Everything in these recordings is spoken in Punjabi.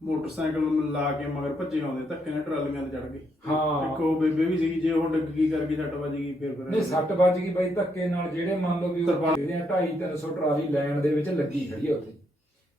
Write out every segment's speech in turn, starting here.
ਮੋਟਰਸਾਈਕਲ ਨੂੰ ਲਾ ਕੇ ਮਗਰ ਭੱਜੇ ਆਉਂਦੇ ਧੱਕੇ ਨਾਲ ਟਰਾਲੀਆਂ ਤੇ ਚੜ ਗਏ। ਹਾਂ। ਇੱਕ ਉਹ ਬੇਬੇ ਵੀ ਸੀਗੀ ਜੇ ਉਹ ਡਿੱਗ ਗਈ ਕਰਕੇ ਸੱਟ ਵੱਜ ਗਈ ਫਿਰ ਫਿਰ ਨਹੀਂ ਸੱਟ ਵੱਜ ਗਈ ਬਾਈ ਧੱਕੇ ਨਾਲ ਜਿਹੜੇ ਮੰਨ ਲਓ ਵੀ ਤਰਪਾਲ- ਜਿਹੜੇ 2.5 300 ਟਰਾਲੀ ਲੈਣ ਦੇ ਵਿੱਚ ਲੱਗੀ ਖੜੀ ਆ ਉੱਥੇ।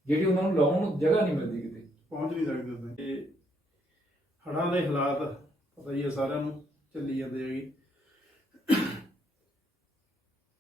ਜਿਹੜੀ ਉਹਨਾਂ ਨੂੰ ਲਾਉਣ ਨੂੰ ਜਗ੍ਹਾ ਨਹੀਂ ਮਿਲਦੀ ਕਿਤੇ। ਪਹੁੰਚ ਨਹੀਂ ਸਕਦੇ ਉੱਥੇ। ਇਹ ਹੜ੍ਹਾਂ ਦੇ ਹਾਲਾਤ ਪਤਾ ਹੀ ਹੈ ਸਾਰਿਆਂ ਨੂੰ ਚੱਲੀ ਜਾਂਦੇ ਹੈਗੇ।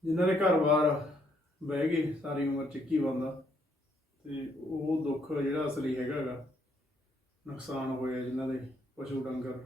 ਜਿਨ੍ਹਾਂ ਦੇ ਘਰ-ਬਾਰ ਬਹਿ ਗਏ, ਸਾਰੀ ਉਮਰ ਚੱਕੀ ਬੰਦਾ, ਤੇ ਉਹ ਦੁੱਖ ਜਿਹੜਾ ਅਸਲੀ ਹੈਗਾ ਨੁਕਸਾਨ ਹੋਇਆ ਜਿਨ੍ਹਾਂ ਦੇ ਪਸ਼ੂ ਡੰਗਰ,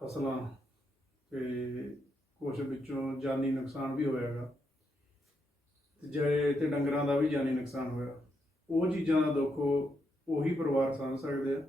ਫਸਲਾਂ, ਤੇ ਕੁਝ ਵਿੱਚੋਂ ਜਾਨੀ ਨੁਕਸਾਨ ਵੀ ਹੋਇਆਗਾ ਤੇ ਜੇ ਤੇ ਡੰਗਰਾਂ ਦਾ ਵੀ ਜਾਨੀ ਨੁਕਸਾਨ ਹੋਇਆ। ਉਹ ਚੀਜ਼ਾਂ ਦਾ ਦੁੱਖ ਉਹੀ ਪਰਿਵਾਰ ਸਮਝ ਸਕਦੇ ਆ।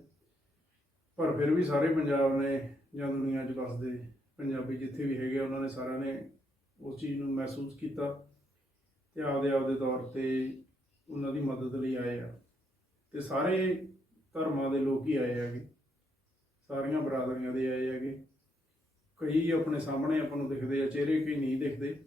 ਪਰ ਫਿਰ ਵੀ ਸਾਰੇ ਪੰਜਾਬ ਨੇ ਜਾਂ ਦੁਨੀਆ 'ਚ ਵਸਦੇ ਪੰਜਾਬੀ ਜਿੱਥੇ ਵੀ ਹੈਗੇ ਆ, ਉਹਨਾਂ ਨੇ ਸਾਰਿਆਂ ਨੇ ਉਸ ਚੀਜ਼ ਨੂੰ ਮਹਿਸੂਸ ਕੀਤਾ ਤੇ ਆਪਦੇ ਆਪਦੇ ਤੌਰ ਤੇ ਉਹਨਾਂ ਦੀ ਮਦਦ ਲਈ ਆਏ ਆ। ਤੇ ਸਾਰੇ ਧਰਮਾਂ ਦੇ ਲੋਕ ਹੀ ਆਏ ਹੈਗੇ। ਸਾਰੀਆਂ ਬਰਾਦਰੀਆਂ ਦੇ ਆਏ ਹੈਗੇ। ਕਈ ਆਪਣੇ ਸਾਹਮਣੇ ਆਪਾਂ ਨੂੰ ਦਿਖਦੇ ਆ ਚਿਹਰੇ ਕਈ ਨਹੀਂ ਦਿਖਦੇ।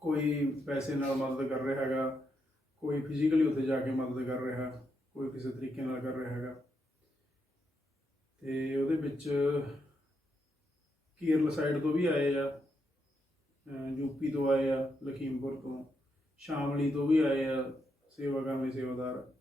ਕੋਈ ਪੈਸੇ ਨਾਲ ਮਦਦ ਕਰ ਰਿਹਾ ਹੈਗਾ ਕੋਈ ਫਿਜ਼ੀਕਲੀ ਉੱਥੇ ਜਾ ਕੇ ਮਦਦ ਕਰ ਰਿਹਾ ਕੋਈ ਕਿਸੇ ਤਰੀਕੇ ਨਾਲ ਕਰ ਰਿਹਾ ਹੈਗਾ। ਤੇ ਉਹਦੇ ਵਿੱਚ ਕੇਰਲ ਸਾਈਡ ਤੋਂ ਵੀ ਆਏ ਆ ਯੂਪੀ ਤੋਂ ਆਏ ਆ, ਲਖੀਮਪੁਰ ਤੋਂ, ਸ਼ਾਮਲੀ ਤੋਂ ਵੀ ਆਏ ਆ ਸੇਵਾ ਕਰਨ ਲਈ ਸੇਵਾਦਾਰ।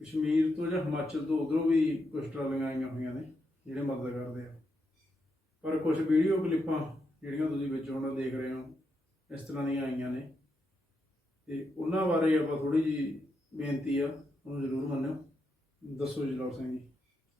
ਕਸ਼ਮੀਰ ਤੋਂ ਜਾਂ ਹਿਮਾਚਲ ਤੋਂ ਉਧਰੋਂ ਵੀ ਕੁਝ ਟਰਾਲੀਆਂ ਆਈਆਂ ਹੋਈਆਂ ਨੇ, ਜਿਹੜੇ ਮਦਦ ਕਰਦੇ ਆ। ਪਰ ਕੁਝ ਵੀਡੀਓ ਕਲਿੱਪਾਂ ਜਿਹੜੀਆਂ ਤੁਸੀਂ ਵਿੱਚ ਹੁਣ ਦੇਖ ਰਹੇ ਹੋ, ਇਸ ਤਰ੍ਹਾਂ ਦੀਆਂ ਆਈਆਂ ਨੇ। ਤੇ ਉਹਨਾਂ ਬਾਰੇ ਆਪਾਂ ਥੋੜੀ ਜੀ ਬੇਨਤੀ ਆ, ਉਹਨੂੰ ਜ਼ਰੂਰ ਮੰਨਿਓ। ਦੱਸੋ ਜਲੌਰ ਸਿੰਘ ਜੀ।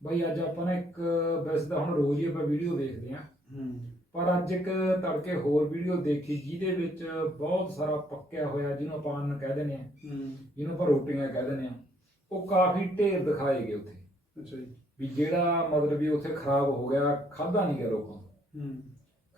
ਬਾਈ ਅੱਜ ਆਪਾਂ ਨਾ ਇੱਕ ਵੈਸੇ ਤਾਂ ਹੁਣ ਰੋਜ਼ ਹੀ ਆਪਾਂ ਵੀਡੀਓ ਦੇਖਦੇ ਆਂ ਹੂੰ। ਪਰ ਅੱਜ ਇੱਕ ਤੜਕੇ ਹੋਰ ਵੀਡੀਓ ਦੇਖੀ ਜਿਹਦੇ ਵਿੱਚ ਬਹੁਤ ਸਾਰਾ ਪੱਕਿਆ ਹੋਇਆ ਜਿਹਨੂੰ ਆਪਾਂ ਅੰਨ ਕਹਿ ਦਿੰਦੇ ਆ ਹੂੰ। ਜਿਹਨੂੰ ਆਪਾਂ ਰੋਟੀਆਂ ਕਹਿ ਦਿੰਦੇ ਆ ਉਹ ਕਾਫੀ ਢੇਰ ਦਿਖਾਏ ਗਏ ਉੱਥੇ। ਅੱਛਾ ਜੀ। ਵੀ ਜਿਹੜਾ ਮਤਲਬ ਵੀ ਉੱਥੇ ਖਰਾਬ ਹੋ ਗਿਆ ਖਾਦਾ ਨਹੀਂ ਗਿਆ ਲੋਕਾਂ ਤੋਂ। ਹੂੰ।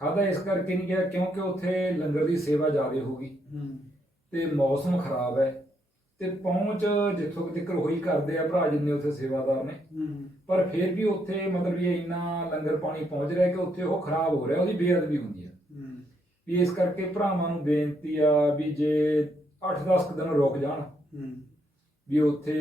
ਖਾਦਾ ਇਸ ਕਰਕੇ ਨਹੀਂ ਗਿਆ ਕਿਉਂਕਿ ਉੱਥੇ ਲੰਗਰ ਦੀ ਸੇਵਾ ਜ਼ਿਆਦਾ ਹੂੰ। ਤੇ ਮੌਸਮ ਖਰਾਬ ਹੈ। ਤੇ ਪਹੁੰਚ ਜਿੱਥੋਂ ਤੱਕ ਹੋਈ ਕਰਦੇ ਆ ਭਰਾ ਜਿੰਨੇ ਉੱਥੇ ਸੇਵਾਦਾਰ ਨੇ। ਹੂੰ। ਪਰ ਫਿਰ ਵੀ ਉੱਥੇ ਮਤਲਬ ਵੀ ਇੰਨਾ ਲੰਗਰ ਪਾਣੀ ਪਹੁੰਚ ਰਿਹਾ ਕਿ ਉੱਥੇ ਉਹ ਖਰਾਬ ਹੋ ਰਿਹਾ ਉਹਦੀ ਬੇਅਦਬੀ ਹੁੰਦੀ ਆ। ਹੂੰ। ਵੀ ਇਸ ਕਰਕੇ ਭਰਾਵਾਂ ਨੂੰ ਬੇਨਤੀ ਆ ਵੀ ਜੇ 8-10 ਦਿਨ ਰੁਕ ਜਾਣ ਹੂੰ। ਵੀ ਉੱਥੇ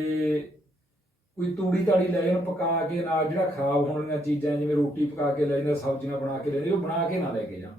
ਕੋਈ ਤੂੜੀ ਤਾੜੀ ਲੈ ਜਾਣ ਪਕਾ ਕੇ ਨਾਲ ਜਿਹੜਾ ਖਰਾਬ ਹੋਣ ਵਾਲੀਆਂ ਚੀਜ਼ਾਂ ਜਿਵੇਂ ਰੋਟੀ ਪਕਾ ਕੇ ਲੈ ਜਾਂਦੇ ਸਬਜ਼ੀਆਂ ਬਣਾ ਕੇ ਲੈ ਜਾਂਦੇ ਉਹ ਬਣਾ ਕੇ ਨਾ ਲੈ ਕੇ ਜਾਣ।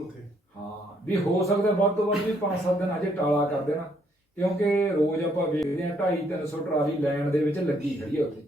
ਉੱਥੇ। ਹਾਂ ਵੀ ਹੋ ਸਕਦਾ ਵੱਧ ਤੋਂ ਵੱਧ ਵੀ 5-7 ਦਿਨ ਅਜੇ ਟਾਲਾ ਕਰ ਦੇਣਾ। ਕਿਉਂਕਿ ਰੋਜ਼ ਆਪਾਂ ਵੇਖਦੇ ਆ 2.5-300 ਟਰਾਲੀ ਲੈਣ ਦੇ ਵਿੱਚ ਲੱਗੀ ਖੜੀ ਆ ਉੱਥੇ।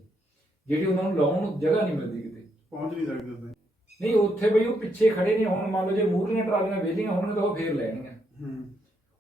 ਜਿਹੜੀ ਉਹਨਾਂ ਨੂੰ ਲਾਉਣ ਨੂੰ ਜਗ੍ਹਾ ਨਹੀਂ ਮਿਲਦੀ ਕਿਤੇ। ਪਹੁੰਚ ਨਹੀਂ ਸਕਦੇ ਉੱਥੇ। ਨਹੀਂ ਉੱਥੇ ਬਈ ਉਹ ਪਿੱਛੇ ਖੜੇ ਨੇ ਹੁਣ ਮੰਨ ਲਓ ਜੇ ਮੂਹਰਲੀਆਂ ਟਰਾਲੀਆਂ ਵਿਹਲੀਆਂ ਹੋਣਗੀਆਂ ਤਾਂ ਉਹ ਫੇਰ ਲੈਣਗੀਆਂ। ਹੂੰ।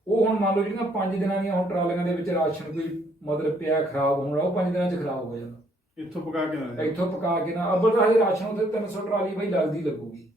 ਉਹ ਹੁਣ ਮੰਨ ਲਓ ਜਿਹੜੀਆਂ 5 ਦਿਨਾਂ ਦੀਆਂ ਹੁਣ ਟਰਾਲੀਆਂ ਦੇ ਵਿੱਚ ਰਾਸ਼ਨ ਕੋਈ ਮਤਲਬ ਪਿਆ ਖਰਾਬ ਹੋਣ ਉਹ 5 ਦਿਨਾਂ 'ਚ ਖਰਾਬ ਹੋ ਜਾਂਦਾ। ਇੱਥੋਂ ਪਕਾ ਕੇ ਨਾ ਇੱਥੋਂ ਪਕਾ ਕੇ ਨਾ ਅੱਬਲ ਹਜੇ ਰਾਸ਼ਨ ਉੱਥੇ 300 ਟਰਾਲੀ ਬਈ ਲੱਗਦੀ ਲੱਗੂਗੀ।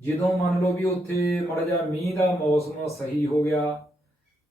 ਜਦੋਂ ਮੰਨ ਲਓ ਵੀ ਉੱਥੇ ਮੜਾ ਜਾ ਮੀਂਹ ਦਾ ਮੌਸਮ ਸਹੀ ਹੋ ਗਿਆ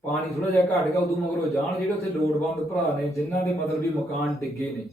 ਪਾਣੀ ਥੋੜਾ ਜਿਹਾ ਘਟ ਗਿਆ ਉਦੋਂ ਮਗਰੋਂ ਜਾਣ ਜਿਹੜੇ ਉੱਥੇ ਲੋੜਵੰਦ ਭਰਾ ਨੇ ਜਿਨ੍ਹਾਂ ਦੇ ਮਤਲਬ ਵੀ ਮਕਾਨ ਡਿੱਗੇ ਨੇ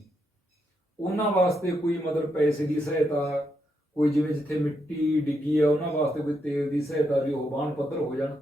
ਉਹਨਾਂ ਵਾਸਤੇ ਕੋਈ ਮਤਲਬ ਪੈਸੇ ਦੀ ਸਹਾਇਤਾ ਕੋਈ ਜਿਵੇਂ ਜਿੱਥੇ ਮਿੱਟੀ ਡਿੱਗੀ ਆ ਉਹਨਾਂ ਵਾਸਤੇ ਕੋਈ ਤੇਲ ਦੀ ਸਹਾਇਤਾ ਵੀ ਉਹ ਬਾਣ ਪੱਧਰ ਹੋ ਜਾਣ।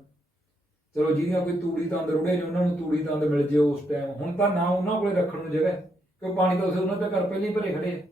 ਚਲੋ ਜਿਹਦੀਆਂ ਕੋਈ ਤੂੜੀ ਤੰਦ ਰੁੜੇ ਨੇ ਉਹਨਾਂ ਨੂੰ ਤੂੜੀ ਤੰਦ ਮਿਲ ਜੇ ਉਸ ਟਾਈਮ। ਹੁਣ ਤਾਂ ਨਾ ਉਹਨਾਂ ਕੋਲੇ ਰੱਖਣ ਨੂੰ ਜਗ੍ਹਾ ਕਿਉਂ ਪਾਣੀ ਤਾਂ ਉੱਥੇ ਉਹਨਾਂ ਦੇ ਘਰ ਪਹਿਲਾਂ ਹੀ ਭਰੇ ਖੜੇ ਆ।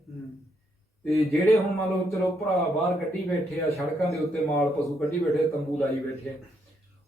ਤੇ ਜਿਹੜੇ ਹੁਣ ਮੰਨ ਲਓ ਚਲੋ ਭਰਾ ਬਾਹਰ ਕੱਢੀ ਬੈਠੇ ਆ ਸੜਕਾਂ ਦੇ ਉੱਤੇ ਮਾਲ ਪਸ਼ੂ ਕੱਢੀ ਬੈਠੇ ਤੰਬੂ ਲਾਈ ਬੈਠੇ ਆ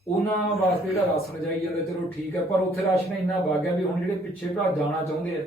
ਉਹਨਾਂ ਵਾਸਤੇ ਜਿਹੜਾ ਰਾਸ਼ਨ ਜਾਈ ਜਾਂਦਾ ਚਲੋ ਠੀਕ ਹੈ ਪਰ ਉੱਥੇ ਰਾਸ਼ਨ ਇੰਨਾ ਵਗ ਗਿਆ ਵੀ ਹੁਣ ਜਿਹੜੇ ਪਿੱਛੇ ਭਰਾ ਜਾਣਾ ਚਾਹੁੰਦੇ ਆ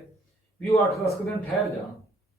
ਵੀ ਉਹ 8-10 ਦਿਨ ਠਹਿਰ ਜਾਣ।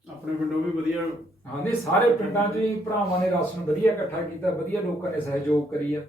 ਆਪਣੇ ਪਿੰਡੋਂ ਵੀ ਵਧੀਆ ਹਾਂ ਨਹੀਂ ਸਾਰੇ ਪਿੰਡਾਂ 'ਚ ਹੀ ਭਰਾਵਾਂ ਨੇ ਰਾਸ਼ਨ ਵਧੀਆ ਇਕੱਠਾ ਕੀਤਾ ਵਧੀਆ ਲੋਕਾਂ ਨੇ ਸਹਿਯੋਗ ਕਰੀ ਆ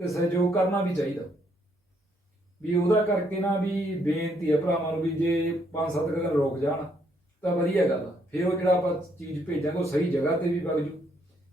ਤੇ ਸਹਿਯੋਗ ਕਰਨਾ ਵੀ ਚਾਹੀਦਾ। ਵੀ ਉਹਦਾ ਕਰਕੇ ਨਾ ਵੀ ਬੇਨਤੀ ਹੈ ਭਰਾਵਾਂ ਨੂੰ ਵੀ ਜੇ 5-7 ਦਿਨ ਰੁਕ ਜਾਣ ਤਾਂ ਵਧੀਆ ਗੱਲ ਆ। ਫਿਰ ਉਹ ਜਿਹੜਾ ਆਪਾਂ ਚੀਜ਼ ਭੇਜਾਂਗੇ ਉਹ ਸਹੀ ਜਗ੍ਹਾ ਤੇ ਵੀ ਵਗ ਜੂ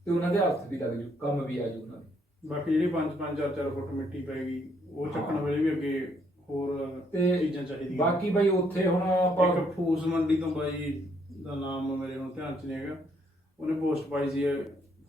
ਤੇ ਉਹਨਾਂ ਦੇ ਹੱਥ ਵੀ ਲੱਗ ਜੂ ਕੰਮ ਵੀ ਆ ਜੂ ਉਹਨਾਂ ਦੇ। ਬਾਕੀ ਜਿਹੜੀ 5 5 4 4 ਫੁੱਟ ਮਿੱਟੀ ਪੈ ਗਈ ਉਹ ਚੱਕਣ। ਵੇਲੇ ਵੀ ਅੱਗੇ ਹੋਰ ਤੇ ਚੀਜ਼ਾਂ ਚਾਹੀਦੀਆਂ। ਬਾਕੀ ਬਈ ਉੱਥੇ ਹੁਣ ਆਪਾਂ ਇੱਕ ਫੂਸ ਮੰਡੀ ਤੋਂ ਬਾਈ ਦਾ ਨਾਮ ਮੇਰੇ ਹੁਣ ਧਿਆਨ ਚ ਨਹੀਂ ਹੈਗਾ। ਉਹਨੇ ਪੋਸਟ ਪਾਈ ਸੀ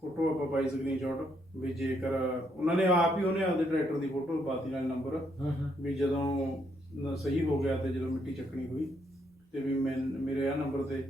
ਫੋਟੋ ਆਪਾਂ ਪਾਈ ਸਕਰੀਨਸ਼ਾਟ ਵੀ ਜੇਕਰ ਉਹਨਾਂ ਨੇ ਆਪ ਹੀ ਉਹਨੇ ਆਪਦੇ ਟਰੈਕਟਰ ਦੀ ਫੋਟੋ ਪਾਤੀ ਨਾਲ ਨੰਬਰ ਵੀ ਜਦੋਂ ਸਹੀ ਹੋ ਗਿਆ ਤੇ ਜਦੋਂ ਮਿੱਟੀ ਚੱਕਣੀ ਹੋਈ ਤੇ ਵੀ ਮੈਂ ਮੇਰੇ ਆ ਨੰਬਰ ਤੇ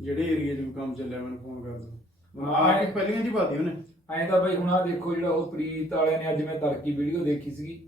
ਜਿਹੜੇ ਏਰੀਆ 'ਚ ਵੀ ਕੰਮ ਚੱਲਿਆ ਮੈਨੂੰ ਫੋਨ ਕਰ ਦਿਓ। ਆ ਕੇ ਪਹਿਲੀਆਂ ਜੀ ਪਾਤੀ ਉਹਨੇ। ਐਂ ਤਾਂ ਬਈ ਹੁਣ ਆ ਦੇਖੋ ਜਿਹੜਾ ਉਹ ਪ੍ਰੀਤ ਵਾਲਿਆਂ ਨੇ ਅੱਜ ਮੈਂ ਤੜਕੀ ਵੀਡੀਓ ਦੇਖੀ ਸੀਗੀ।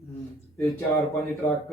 ਤੇ ਚਾਰ ਪੰਜ ਟਰੱਕ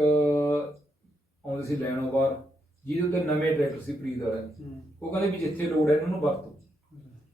ਆਉਂਦੇ ਸੀ ਲੈਣੋਂ ਬਾਹਰ। ਜਿਹਦੇ ਉੱਤੇ ਨਵੇਂ ਟਰੈਕਟਰ ਸੀ ਪ੍ਰੀਤ ਵਾਲਿਆਂ ਦੇ ਉਹ ਕਹਿੰਦੇ ਵੀ ਜਿੱਥੇ ਲੋੜ ਹੈ ਇਹਨਾਂ ਨੂੰ ਵਰਤੋ।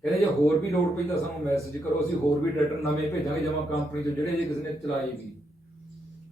ਕਹਿੰਦੇ ਜੇ ਹੋਰ ਵੀ ਲੋੜ ਪਈ ਤਾਂ ਸਾਨੂੰ ਮੈਸੇਜ ਕਰੋ ਅਸੀਂ ਹੋਰ ਵੀ ਟਰੈਕਟਰ ਨਵੇਂ ਭੇਜਾਂਗੇ ਜਮਾ ਕੰਪਨੀ ਤੋਂ ਜਿਹੜੇ ਜੇ ਕਿਸੇ ਨੇ ਚਲਾਏ ਵੀ।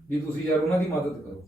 ਵੀ ਤੁਸੀਂ ਯਾਰ ਉਹਨਾਂ ਦੀ ਮਦਦ ਕਰੋ।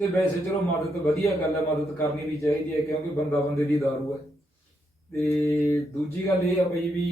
ਤੇ ਵੈਸੇ ਚਲੋ ਮਦਦ ਵਧੀਆ ਗੱਲ ਹੈ ਮਦਦ ਕਰਨੀ ਵੀ ਚਾਹੀਦੀ ਹੈ ਕਿਉਂਕਿ ਬੰਦਾ ਬੰਦੇ ਦੀ ਦਾਰੂ ਹੈ। ਤੇ ਦੂਜੀ ਗੱਲ ਇਹ ਆ ਬਈ ਵੀ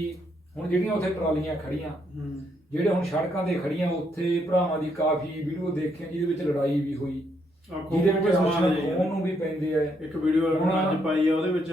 ਹੁਣ ਜਿਹੜੀਆਂ ਉੱਥੇ ਟਰਾਲੀਆਂ ਖੜੀਆਂ ਜਿਹੜੇ ਹੁਣ ਸੜਕਾਂ ਤੇ ਖੜੀਆਂ ਉੱਥੇ ਭਰਾਵਾਂ ਦੀ ਕਾਫੀ ਵੀਡੀਓ ਦੇਖੀਆਂ ਜਿਹਦੇ ਵਿੱਚ ਲੜਾਈ ਵੀ ਹੋਈ। ਜਿਹਦੇ ਵਿੱਚ ਸਮਾਨ ਸਮਾਨ ਹੈ ਖੋਹਣ ਨੂੰ ਵੀ ਪੈਂਦੇ ਆ। ਇੱਕ ਵੀਡੀਓ ਹੁਣ- ਅੱਜ ਪਾਈ ਆ ਉਹਦੇ ਵਿੱਚ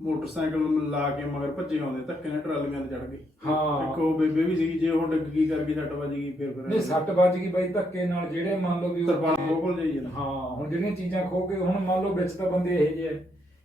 ਮੋਟਰਸਾਈਕਲ ਲਾ ਕੇ ਮਗਰ ਭੱਜੇ ਆਉਂਦੇ ਧੱਕੇ ਨਾਲ ਟਰਾਲੀਆਂ ਤੇ ਚੜ ਗਏ। ਹਾਂ। ਇੱਕ ਉਹ ਬੇਬੇ ਵੀ ਸੀਗੀ ਜੇ ਉਹ ਡਿੱਗ ਗਈ ਕਰ ਗਈ ਸੱਟ ਵੱਜ ਗਈ ਫਿਰ ਫਿਰ ਨਹੀਂ ਸੱਟ ਵੱਜ ਗਈ ਬਾਈ ਧੱਕੇ ਨਾਲ ਜਿਹੜੇ ਮੰਨ ਲਓ ਵੀ ਤਰਪਾਲ ਕੋਲ ਜਾਈ ਹਾਂ ਹੁਣ ਜਿਹੜੀਆਂ ਚੀਜ਼ਾਂ ਖੋ ਕੇ ਹੁਣ ਮੰਨ ਲਓ ਵਿੱਚ ਤਾਂ ਬੰਦੇ ਇਹੋ ਜਿਹੇ ਆ,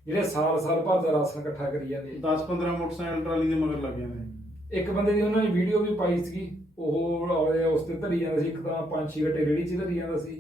ਜਿਹੜੇ ਸਾਲ ਸਾਲ ਭਰ ਦਾ ਰਾਸ਼ਨ ਇਕੱਠਾ ਕਰੀ ਜਾਂਦੇ 10 15 ਮੋਟਰਸਾਈਕਲ ਟਰਾਲੀ ਦੇ ਮਗਰ ਲੱਗ ਜਾਂਦੇ ਇੱਕ ਬੰਦੇ ਦੀ ਉਹਨਾਂ ਨੇ ਵੀਡੀਓ ਵੀ ਪਾਈ ਸੀਗੀ ਉਹ ਔਲੇ ਉਸ ਤੇ ਧਰੀ ਜਾਂਦਾ ਸੀ ਇੱਕ ਤਾਂ ਪੰਜ ਛੇ ਗੱਟੇ ਰੇੜੀ 'ਚ ਧਰੀ ਜਾਂਦਾ ਸੀ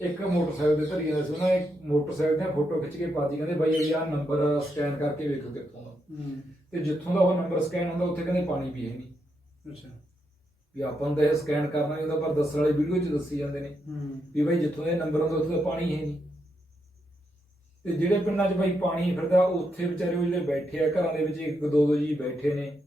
ਇੱਕ ਮੋਟਰਸਾਈਕਲ ਤੇ ਧਰੀ ਜਾਂਦਾ ਸੀ। ਉਹਨਾਂ ਨੇ ਮੋਟਰਸਾਈਕਲ ਦੀਆਂ ਫੋਟੋ ਖਿੱਚ ਕੇ ਪਾਤੀ ਕਹਿੰਦੇ ਬਾਈ ਇਹ ਆਹ ਨੰਬਰ ਸਕੈਨ ਕਰਕੇ ਵੇਖੋ ਕਿੱਥੋਂ ਦਾ ਹੂੰ। ਤੇ ਜਿੱਥੋਂ ਦਾ ਉਹ ਨੰਬਰ ਸਕੈਨ ਹੁੰਦਾ ਉੱਥੇ ਕਹਿੰਦੇ ਪਾਣੀ ਵੀ ਹੈ ਨਹੀਂ ਅੱਛਾ। ਵੀ ਆਪਾਂ ਨੂੰ ਤਾਂ ਇਹ ਸਕੈਨ ਕਰਨਾ ਹੀ ਉਹਦਾ ਪਰ ਦੱਸਣ ਵਾਲੀ ਵੀਡੀਓ 'ਚ ਦੱਸੀ ਜਾਂਦੇ ਨੇ। ਹੂੰ। ਵੀ ਬਾਈ ਜਿੱਥੋਂ ਇਹ ਨੰਬਰ ਆਉਂਦਾ ਉੱਥੇ ਤਾਂ ਪਾਣੀ ਹੈ ਨਹੀਂ ਤੇ ਜਿਹੜੇ ਪਿੰਡਾਂ 'ਚ ਬਾਈ ਪਾਣੀ ਫਿਰਦਾ ਉੱਥੇ ਵਿਚਾਰੇ ਉਹ ਜਿਹੜੇ ਬੈਠੇ ਆ ਘਰਾਂ ਦੇ ਵਿੱਚ ਇੱਕ ਦੋ ਦੋ ਜੀ ਬੈਠੇ ਨੇ।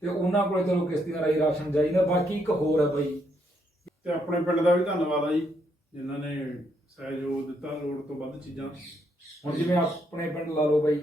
ਤੇ ਉਹਨਾਂ ਕੋਲੇ ਚਲੋ ਕਿਸ਼ਤੀਆਂ ਰਾਹੀਂ ਰਾਸ਼ਨ ਚਾਹੀਦਾ ਬਾਕੀ ਇੱਕ ਹੋਰ ਹੈ ਬਾਈ। ਤੇ ਆਪਣੇ ਪਿੰਡ ਦਾ ਵੀ ਧੰਨਵਾਦ ਆ ਜੀ ਜਿਨ੍ਹਾਂ ਨੇ ਸਹਿਯੋਗ ਦਿੱਤਾ ਲੋੜ ਤੋਂ ਵੱਧ ਚੀਜ਼ਾਂ। ਹੁਣ ਜਿਵੇਂ ਆਪਣੇ ਪਿੰਡ ਲਾ ਲਓ ਬਾਈ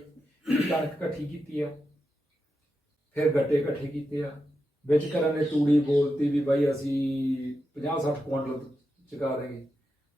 ਕਣਕ ਇਕੱਠੀ ਕੀਤੀ ਆ ਫਿਰ ਗੱਟੇ ਇਕੱਠੇ ਕੀਤੇ ਆ। ਵਿੱਚ ਕਰਨ ਨੇ ਤੂੜੀ ਬੋਲਤੀ ਵੀ ਬਾਈ ਅਸੀਂ 50 60 ਕੁਇੰਟਲ ਚੁਕਾ ਦੇਂਗੇ।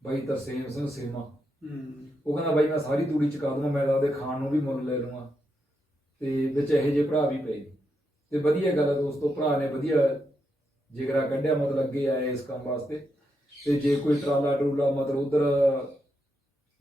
ਬਾਈ ਤਰਸੇਮ ਸਿੰਘ ਸੇਮਾ। ਹੂੰ। ਉਹ ਕਹਿੰਦਾ ਬਾਈ ਮੈਂ ਸਾਰੀ ਤੂੜੀ ਚੁਕਾ ਦੂੰਗਾ, ਮੈਂ ਤਾਂ ਉਹਦੇ ਖਾਣ ਨੂੰ ਵੀ ਮੁੱਲ ਲੈ ਲੂੰਗਾ ਤੇ ਵਿੱਚ ਇਹੋ ਜਿਹੇ ਭਰਾ ਵੀ ਪਏ। ਤੇ ਵਧੀਆ ਗੱਲ ਹੈ ਦੋਸਤੋ, ਭਰਾ ਨੇ ਵਧੀਆ ਜਿਗਰਾ ਕੱਢਿਆ, ਮਤਲਬ ਅੱਗੇ ਆਏ ਇਸ ਕੰਮ ਵਾਸਤੇ। ਤੇ ਜੇ ਕੋਈ ਟਰਾਲਾ ਟਰੂਲਾ ਮਤਲਬ ਉਧਰ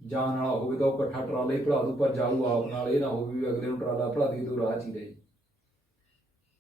ਜਾਣ ਵਾਲਾ ਹੋਵੇ ਤਾਂ ਉਹ ਇਕੱਠਾ ਟਰਾਲਾ ਹੀ ਭਰਾ ਦੂ, ਪਰ ਜਾਊ ਆਪ ਨਾਲ, ਇਹ ਨਾ ਹੋਵੇ ਵੀ ਅਗਲੇ ਨੂੰ ਟਰਾਲਾ ਭਰਾ ਦੀ ਤੂੰ ਰਾਹ ਚ ਹੀ ਰਹੇ।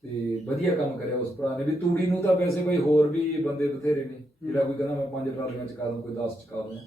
ਤੇ ਵਧੀਆ ਕੰਮ ਕਰਿਆ ਉਸ ਭਰਾ ਨੇ। ਵੀ ਤੂੜੀ ਨੂੰ ਤਾਂ ਵੈਸੇ ਬਈ ਹੋਰ ਵੀ ਬੰਦੇ ਬਥੇਰੇ ਨੇ। ਜਿਹੜਾ ਕੋਈ ਕਹਿੰਦਾ ਮੈਂ ਪੰਜ ਟਰਾਲੀਆਂ ਚਕਾ ਦੂੰ, ਕੋਈ 10 ਚਕਾ ਦੂੰ।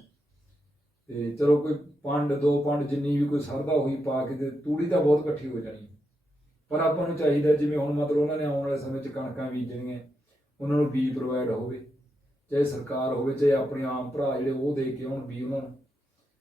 ਤੇ ਚਲੋ ਕੋਈ ਪੰਡ, ਦੋ ਪੰਡ ਜਿੰਨੀ ਵੀ ਕੋਈ ਸਰਦਾ ਹੋਈ ਪਾ ਕੇ ਤੇ ਤੂੜੀ ਤਾਂ ਬਹੁਤ ਇਕੱਠੀ ਹੋ ਜਾਣੀ। ਪਰ ਆਪਾਂ ਨੂੰ ਚਾਹੀਦਾ ਜਿਵੇਂ ਹੁਣ ਮਤਲਬ ਉਹਨਾਂ ਨੇ ਆਉਣ ਵਾਲੇ ਸਮੇਂ 'ਚ ਕਣਕਾਂ ਬੀਜਣੀਆਂ, ਉਹਨਾਂ ਨੂੰ ਬੀ ਪ੍ਰੋਵਾਈਡ ਹੋਵੇ। ਚਾਹੇ ਸਰਕਾਰ ਹੋਵੇ, ਚਾਹੇ ਆਪਣੇ ਆਮ ਭਰਾ ਜਿਹੜੇ ਉਹ ਦੇ ਕੇ ਆਉਣ ਬੀ ਉਹਨਾਂ ਨੂੰ।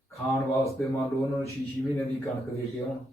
ਖਾਣ ਵਾਸਤੇ ਮੰਨ ਲਓ ਉਹਨਾਂ ਨੂੰ ਛੇ-ਛੇ ਮਹੀਨੇ ਦੀ ਕਣਕ ਦੇ ਕੇ ਆਉਣ।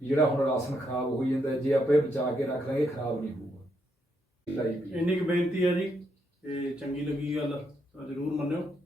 ਵੀ ਜਿਹੜਾ ਹੁਣ ਰਾਸ਼ਨ ਖਰਾਬ ਹੋਈ ਜਾਂਦਾ, ਜੇ ਆਪਾਂ ਇਹ ਬਚਾ ਕੇ ਰੱਖ ਲਾਂਗੇ ਖਰਾਬ ਨਹੀਂ ਹੋਊਗਾ। ਇੰਨੀ ਕੁ ਬੇਨਤੀ ਹੈ ਜੀ, ਤੇ ਚੰਗੀ ਲੱਗੀ ਗੱਲ, ਤਾਂ ਜ਼ਰੂਰ ਮੰਨਿਓ।